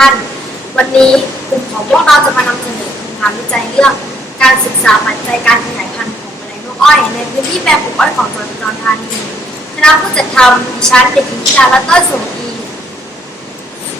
ท่าน วันนี้กลุ่มของพวกเราจะมานำเสนอผลงานวิจัยเรื่อง การศึกษาปัจจัยการขยายพันธุ์ของแมลงนกอ้อย ในพื้นที่แปลงปลูกอ้อยของจังหวัดอุดรธานีคณะผู้จัดทำดิฉันเด็กหญิงธิดาลัตเตอร์สมดี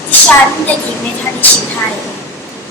ดิฉันเด็กหญิงเมธานิชินไทย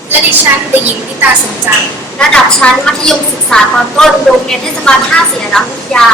และดิฉันเด็กหญิงนิตาสมจันทร์ระดับชั้นมัธยมศึกษาตอนต้นโรงเรียนเทศบาล5เสียรัวิทยา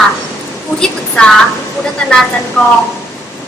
ครูที่ปรึกษาครูรัตนาจันกอง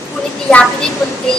ครูนิตยาพินิจบุญตรี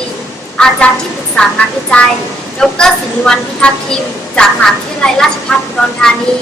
อาจารย์ที่ปรึกษางานวิจัย ดรศิริวัลพิทักษ์ทิม จากมหาวิทยาลัยราชภัฏอุดรธานี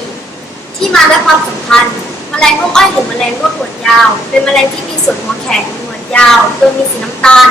ที่มาและความสำคัญแมลงนกอ้อยหรือแมลงรวดหนวยาว เป็นแมลงที่มีส่วนหัวแข็งหนวยาวโดยมีสีน้ำตาล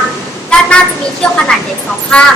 ด้านหน้าจะมีเขี้ยวขนาดใหญ่สองข้าง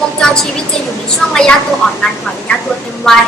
วงจรชีวิตจะอยู่ในช่วงระยะตัวอ่อนนานกว่าระยะตัวเต็มวัย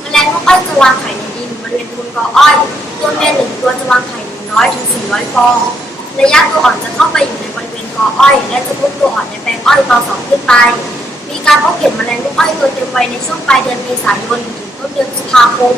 แมลงนกอ้อยจะวางไข่ในดินบริเวณโคนกออ้อย ตัวเมียหนึ่งตัวจะวางไข่100ถึง400ฟอง ระยะตัวอ่อนจะเข้าไปอยู่ในบริเวณกออ้อย และจะพบตัวอ่อนในแปลงอ้อยตอนสองขึ้นไป มีการพบเห็นแมลงนกอ้อยตัวเต็มวัยในช่วงปลายเดือนเมษายนถึงต้นเดือนพฤษภาคม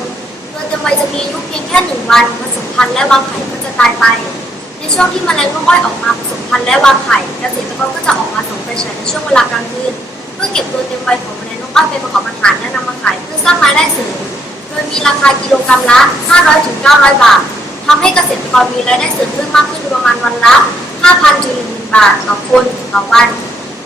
ตัวเต็มวัยจะมีอายุเพียงแค่หนึ่งวันผสมพันธุ์และวางไข่ก็จะตายไป ในช่วงที่แมลงนกอ้อยออกมาผสมพันธุ์และวางไข่เกษตรกรก็จะออกมาส่งไปฉายในช่วงเวลากลางคืนเพื่อเก็บตัวเต็มวัยของแมลงนกอ้อยไปประกอบอาหารและนำมาขายเพื่อสร้างรายได้เสริมโดยมีราคากิโลกรัมละ 500ถึง900 บาท ทำให้เกษตรกรมีรายได้เสริมเพิ่มมากขึ้นประมาณวันละ 5,000ถึง10,000บาทต่อคนต่อวัน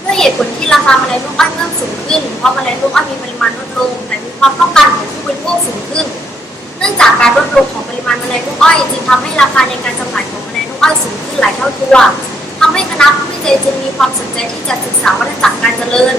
ด้วยเหตุผลที่ราคาแมลงนกอ้อยเพิ่มสูงขึ้น เพราะแมลงนกอ้อยมีปริมาณลดลง แต่มีความต้องการของผู้บริโภคสูงขึ้น เนื่องจากการลดลงของปริมาณแมลงนกอ้อยจึงทำให้ราคาในการจำหน่ายของแมลงนกอ้อยสูงขึ้นหลายเท่าตัวทำให้คณะผู้วิจัยจึงมีความสนใจที่จะศึกษาวัฏจักรการเจริญ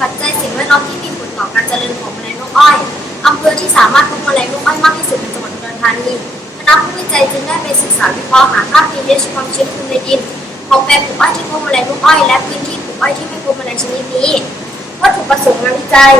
ปัจจัยสิ่งแวดล้อมที่มีผลต่อการเจริญของแมลงนกอ้อยอำเภอที่สามารถพบแมลงนกอ้อยมากที่สุดในจังหวัดอุดรธานี คณะผู้วิจัยจึงได้ไปศึกษาวิเคราะห์หาค่า pH ความชื้นภูมิในดินของแปลงปลูกอ้อยที่พบแมลงนกอ้อยและพื้นที่ปลูกอ้อยที่ไม่พบแมลงชนิดนี้ วัตถุประสงค์งานวิจัย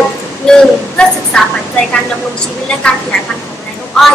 1. เพื่อศึกษาปัจจัยการดำรงชีวิตและการขยายพันธุ์ของแมลงนกอ้อย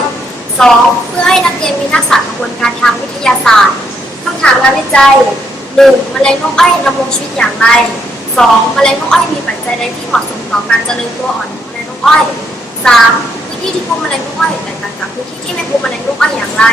2. เพื่อให้นักเรียนมีทักษะกระบวนการทางวิทยาศาสตร์คำถามงานวิจัย 1. แมลงนกอ้อยดำรงชีวิตอย่างไร 2. แมลงนกอ้อยมีปัจจัยใดที่เหมาะสมต่อการเจริญตัวอ่อนของแมลงนกอ้อย 3. พื้นที่ที่พบแมลงนกอ้อยแตกต่างจากพื้นที่ที่ไม่พบแมลงนกอ้อยอย่างไร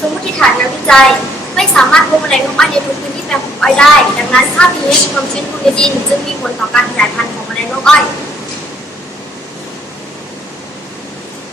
สมมติฐานงานวิจัย ไม่สามารถพบแมลงนกอ้อยในทุกพื้นที่แปลงปลูกอ้อยได้ ดังนั้นค่า pH ความชื้นภูมิในดินจึงมีผลต่อการขยายพันธุ์ของแมลงนกอ้อย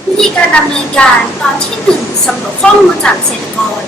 วิธีการดำเนินการตอนที่ 1สำรวจข้อมูลจากเกษตรกร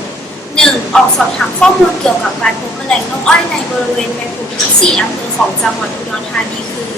1. ออกสอบถามข้อมูลเกี่ยวกับการพบแมลงนกอ้อยในบริเวณแปลงปลูกทั้ง4อำเภอของจังหวัดอุดรธานีคือ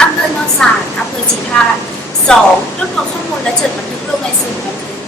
อำเภอโนนสานอำเภอศรีธาตุ 2. รวบรวมข้อมูลและจดบันทึกลงในสมุดบันทึก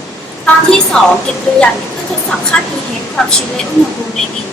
ตอนที่ 2 เก็บตัวอย่างเพื่อทดสอบค่า pH ความชื้นและอุณหภูมิในดิน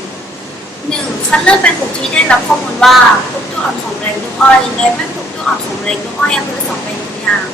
1. คัดเลือกแปลงปลูกที่ได้รับข้อมูลว่าพบตัวอ่อนของแมลงนกอ้อย และไม่พบตัวอ่อนของแมลงนกอ้อยอำเภอสองแปลงตัวอย่าง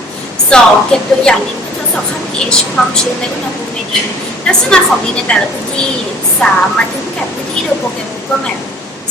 2. เก็บตัวอย่างดินเพื่อทดสอบค่า pH ความชื้นและอุณหภูมิในดิน ลักษณะของดินในแต่ละพื้นที่ 3. บันทึกพิกัดพื้นที่โดยโปรแกรม Google Map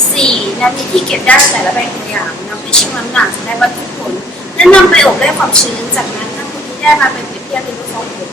4. นำดินที่เก็บได้แต่ละแปลงตัวอย่างนำไปชั่งน้ำหนักและวัดทุ ความชื้น จากนั้นนำผลที่ได้มาเป็นเปรียบเทียบเป็นรูปของผล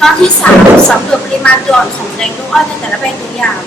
ตอนที่ 3. สำรวจปริมาณตัวอ่อนของแมลงนกอ้อยในแต่ละแปลงตัวอย่าง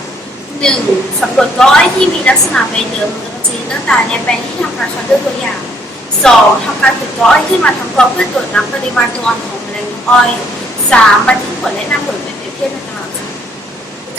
1. สำรวจก้อยที่มีลักษณะใบเหลืองหรือชนิดต่างๆในแปลงที่ทำการคัดเลือกตัวอย่าง 2. ทำการฝึกตัวอ้อยขึ้นมาทำกรองเพื่อตรวจนับปริมาณตัวอ่อนของแมลงนกอ้อย 3. บันทึกผลและนำผลไปเปรียบเทียบในตลาดค่ะ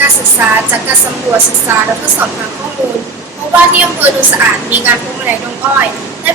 การศึกษาจากการสำรวจศึกษาและทดสอบหาข้อมูลพบว่าที่อำเภอดูสะอาดมีการพบแมลงนกอ้อย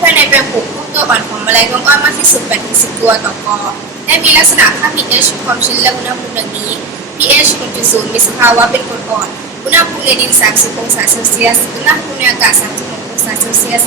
ภายในแปลงปลูกพบตัวอ่อนของแมลงนกอ้อยมากที่สุด8-10 ตัวต่อกอ และมีลักษณะค่า pH ความชื้นและอุณหภูมิดังนี้ pH 1.0มีสภาวะเป็นกรดอ่อน อุณหภูมิในดิน 30 องศาเซลเซียส อุณหภูมิในอากาศ 36 องศาเซลเซียส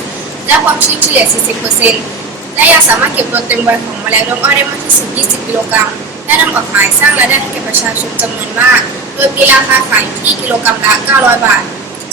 และความชื้นเฉลี่ย 40%และยังสามารถเก็บตัวเต็มวัยของแมลงนกอ้อยได้มากที่สุด 20 กิโลกรัม และนำออกขายสร้างรายได้ให้แก่ประชาชนจำนวนมาก โดยมีราคาขายที่กิโลกรัมละ 900 บาท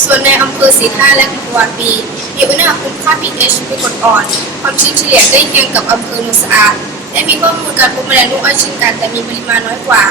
ส่วนในอำเภอศรีท่าและกุวาปีมีอุณหภูมิค่า pH เป็นกรดอ่อน ความชื้นเฉลี่ยใกล้เคียงกับอำเภอโนนสะอาดและมีข้อมูลการพบแมลงนกอ้อยเช่นกัน แต่มีปริมาณน้อยกว่า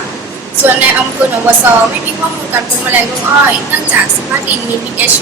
ส่วนในอำเภอหนองบัวซอไม่มีข้อมูลการพบแมลงนกอ้อย เนื่องจากสภาพดินมี pH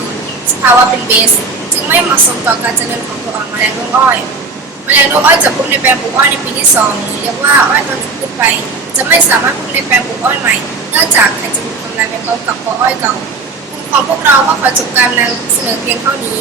8.0สภาวะเป็นเบส จึงไม่เหมาะสมต่อการเจริญของตัวอ่อนแมลงนกอ้อยแมลงนกอ้อยจะพบในแปลงปลูกอ้อยในปีที่สองเรียกว่าอ้อยตอนขึ้นไป จะไม่สามารถพบในแปลงปลูกอ้อยใหม่ เนื่องจากไข่จะถูกทำลายไปพร้อมกับกออ้อยเก่า ของพวกเราก็ขอจบการนำเสนอเพียงเท่านี้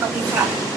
ขอบคุณค่ะ